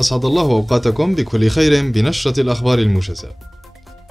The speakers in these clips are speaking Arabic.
أسعد الله أوقاتكم بكل خير بنشرة الأخبار الموجزة.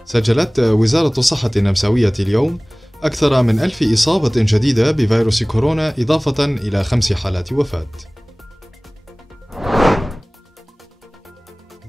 سجلت وزارة الصحة النمساوية اليوم أكثر من ألف إصابة جديدة بفيروس كورونا إضافة إلى خمس حالات وفاة.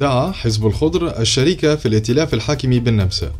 دعا حزب الخضر الشريك في الائتلاف الحاكم بالنمسا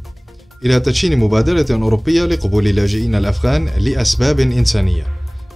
إلى تدشين مبادرة أوروبية لقبول اللاجئين الأفغان لأسباب إنسانية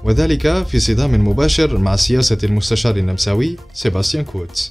وذلك في صدام مباشر مع سياسة المستشار النمساوي سيباستيان كوتس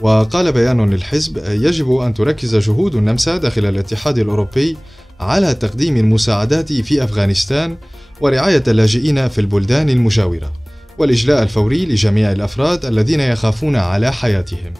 وقال بيان للحزب يجب أن تركز جهود النمسا داخل الاتحاد الأوروبي على تقديم المساعدات في أفغانستان ورعاية اللاجئين في البلدان المجاورة والإجلاء الفوري لجميع الأفراد الذين يخافون على حياتهم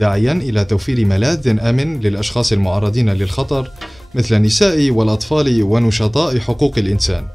داعيا إلى توفير ملاذ آمن للأشخاص المعرضين للخطر مثل النساء والأطفال ونشطاء حقوق الإنسان.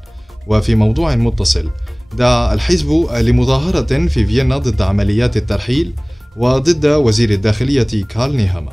وفي موضوع متصل دعا الحزب لمظاهرة في فيينا ضد عمليات الترحيل وضد وزير الداخلية كارل نيهاما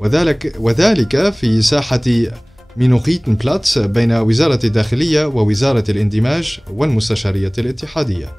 وذلك, وذلك في ساحة مينوريتن بلاتس بين وزارة الداخلية ووزارة الاندماج والمستشارية الاتحادية.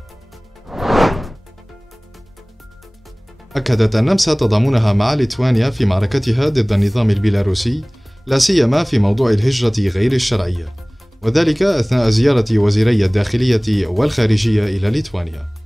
أكدت النمسا تضامنها مع ليتوانيا في معركتها ضد النظام البيلاروسي لا سيما في موضوع الهجرة غير الشرعية وذلك أثناء زيارة وزيري الداخلية والخارجية إلى ليتوانيا.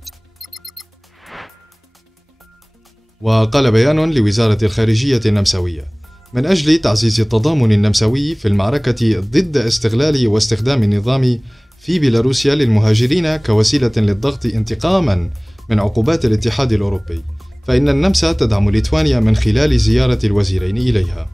وقال بيان لوزارة الخارجية النمساوية من أجل تعزيز التضامن النمساوي في المعركة ضد استغلال واستخدام النظام في بيلاروسيا للمهاجرين كوسيلة للضغط انتقاما من عقوبات الاتحاد الأوروبي فإن النمسا تدعم ليتوانيا من خلال زيارة الوزيرين إليها.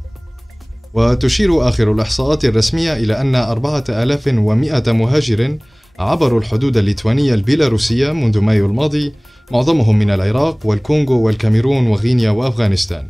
وتشير آخر الإحصاءات الرسمية إلى أن 4100 مهاجر عبروا الحدود الليتوانية البيلاروسية منذ مايو الماضي معظمهم من العراق والكونغو والكاميرون وغينيا وأفغانستان.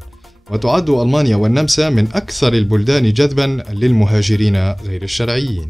وتعد ألمانيا والنمسا من أكثر البلدان جذبا للمهاجرين غير الشرعيين.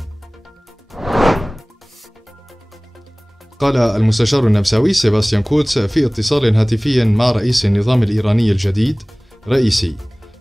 قال المستشار النمساوي سيباستيان كوتس في اتصال هاتفي مع رئيس النظام الإيراني الجديد رئيسي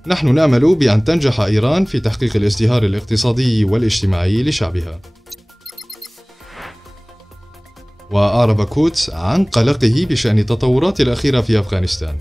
نحن نأمل بأن تنجح إيران في تحقيق الازدهار الاقتصادي والاجتماعي لشعبها. وأعرب كوتس عن قلقه بشأن التطورات الأخيرة في أفغانستان.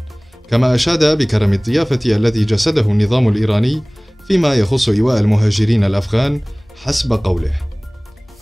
كما أشاد بكرم الضيافة الذي جسده النظام الإيراني فيما يخص إيواء المهاجرين الأفغان حسب قوله.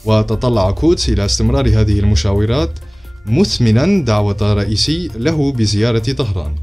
وتطلع كوتس إلى استمرار هذه المشاورات مثمنا دعوة رئيسي له بزيارة طهران.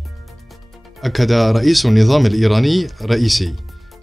أكد رئيس النظام الإيراني رئيسي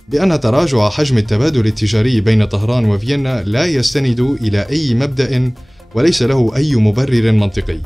بأن تراجع حجم التبادل التجاري بين طهران وفيينا لا يستند إلى أي مبدأ وليس له أي مبرر منطقي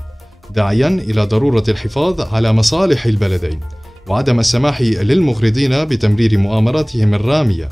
داعيا إلى ضرورة الحفاظ على مصالح البلدين وعدم السماح للمغرضين بتمرير مؤامراتهم الرامية.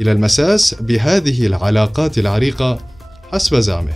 إلى المساس بهذه العلاقات العريقة حسب زعمه.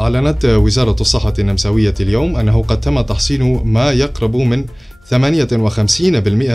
أعلنت وزارة الصحة النمساوية اليوم أنه قد تم تحصين ما يقرب من 58%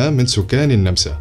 من سكان النمسا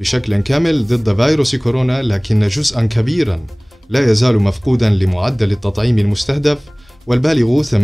بشكل كامل ضد فيروس كورونا لكن جزءا كبيرا. لا يزال مفقودا لمعدل التطعيم المستهدف والبالغ 80%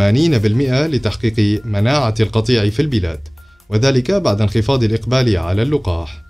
لتحقيق مناعة القطيع في البلاد وذلك بعد انخفاض الإقبال على اللقاح.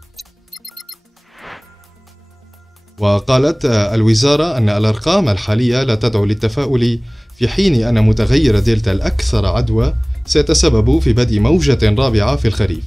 وقالت الوزارة أن الأرقام الحالية لا تدعو للتفاؤل في حين أن متغير دلتا الأكثر عدوى سيتسبب في بدء موجة رابعة في الخريف.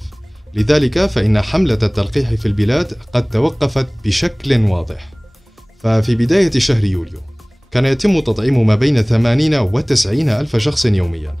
لذلك فإن حملة التلقيح في البلاد قد توقفت بشكل واضح. ففي بداية شهر يوليو كان يتم تطعيم ما بين 80 و 90 ألف شخص يوميا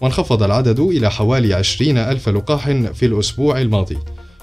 وانخفض العدد إلى حوالي 20 ألف لقاح في الأسبوع الماضي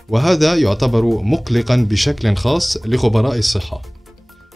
وهذا يعتبر مقلقا بشكل خاص لخبراء الصحة.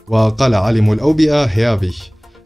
وقال عالم الأوبئة هيافي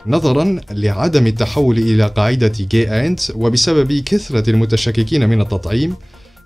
نظرا لعدم التحول إلى قاعدة جي أنت وبسبب كثرة المتشككين من التطعيم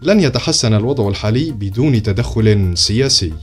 لن يتحسن الوضع الحالي بدون تدخل سياسي.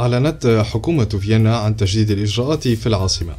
أعلنت حكومة فيينا عن تجديد الإجراءات في العاصمة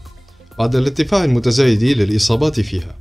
بعد الارتفاع المتزايد للإصابات فيها.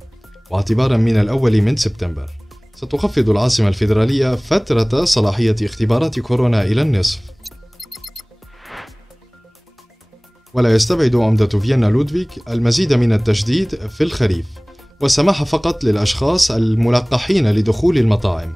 واعتبارا من الأول من سبتمبر ستخفض العاصمة الفيدرالية فترة صلاحية اختبارات كورونا إلى النصف. ولا يستبعد عمدة فيينا لودفيك المزيد من التجديد في الخريف والسماح فقط للأشخاص الملقحين لدخول المطاعم.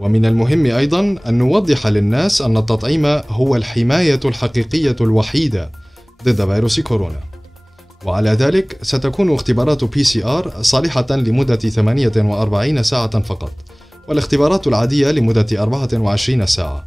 ومن المهم أيضا أن نوضح للناس أن التطعيم هو الحماية الحقيقية الوحيدة ضد فيروس كورونا. وعلى ذلك ستكون اختبارات PCR صالحة لمدة 48 ساعة فقط والاختبارات العادية لمدة 24 ساعة.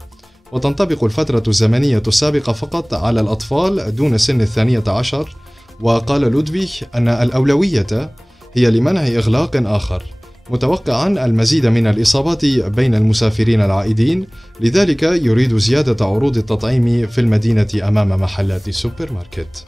وتنطبق الفترة الزمنية السابقة فقط على الأطفال دون سن الثانية عشر وقال لودفيك أن الأولوية هي لمنع إغلاق آخر. متوقعا المزيد من الإصابات بين المسافرين العائدين لذلك يريد زيادة عروض التطعيم في المدينة أمام محلات السوبر ماركت.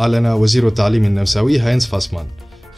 أعلن وزير التعليم النمساوي هاينز فاسمان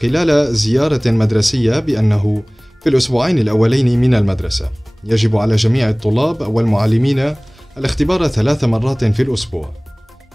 خلال زيارة مدرسية بأنه في الأسبوعين الأولين من المدرسة يجب على جميع الطلاب والمعلمين الاختبار ثلاث مرات في الأسبوع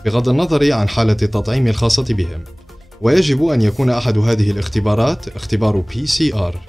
بغض النظر عن حالة التطعيم الخاصة بهم. ويجب أن يكون أحد هذه الاختبارات اختبار PCR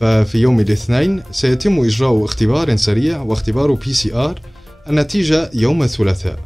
ففي يوم الاثنين سيتم إجراء اختبار سريع واختبار PCR النتيجة يوم الثلاثاء.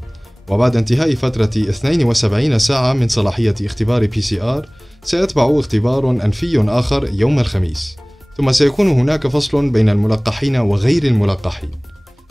وبعد انتهاء فترة 72 ساعة من صلاحية اختبار PCR سيتبع اختبار أنفي آخر يوم الخميس. ثم سيكون هناك فصل بين الملقحين وغير الملقحين.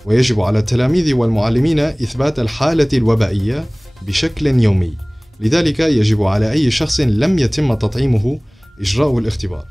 ويجب على التلاميذ والمعلمين إثبات الحالة الوبائية بشكل يومي. لذلك يجب على أي شخص لم يتم تطعيمه إجراء الاختبار.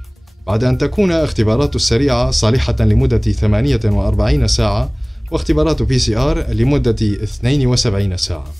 بعد أن تكون اختبارات السريعة صالحة لمدة 48 ساعة واختبارات PCR لمدة 72 ساعة.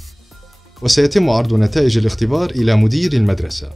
وسيتم عرض نتائج الاختبار إلى مدير المدرسة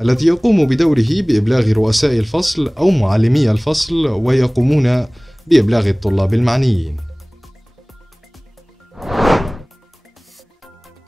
الذي يقوم بدوره بإبلاغ رؤساء الفصل أو معلمي الفصل ويقومون بإبلاغ الطلاب المعنيين.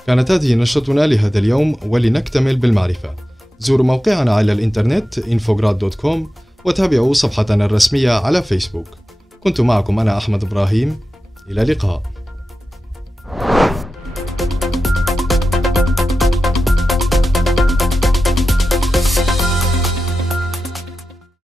كانت هذه نشرتنا لهذا اليوم ولنكتمل بالمعرفة. زوروا موقعنا على الإنترنت infograd.com وتابعوا صفحتنا الرسمية على فيسبوك كنت معكم أنا أحمد إبراهيم. إلى اللقاء.